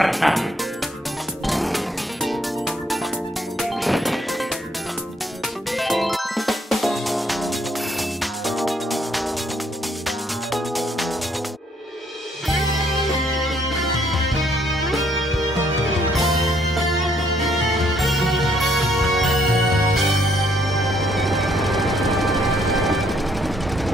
sarna.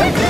Let's go!